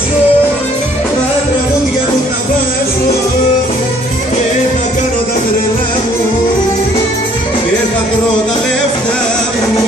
φύγεις θα γιορτάσω Τα τραγούδια μου θα βάζω. Και θα κάνω τα τρελά μου Και θα τρώω τα λεφτά μου.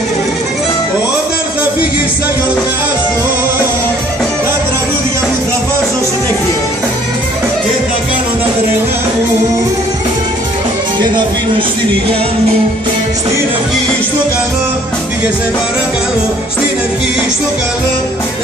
Όταν θα φύγεις θα γιορτάσω. Τα τραγούδια μου θα βάζω συνέχεια. Και θα κάνω τα τρελά μου και θα πίνω στην υγειά μου. Στην ευχή στο καλό πήγε σε παρακαλώ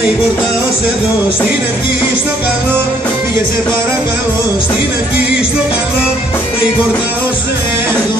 να υπορτάω σε εδώ στην ευχή στο καλό. Πήγε σε παρακαλώ στην ευχή στο καλό. Να υπορτάω σε εδώ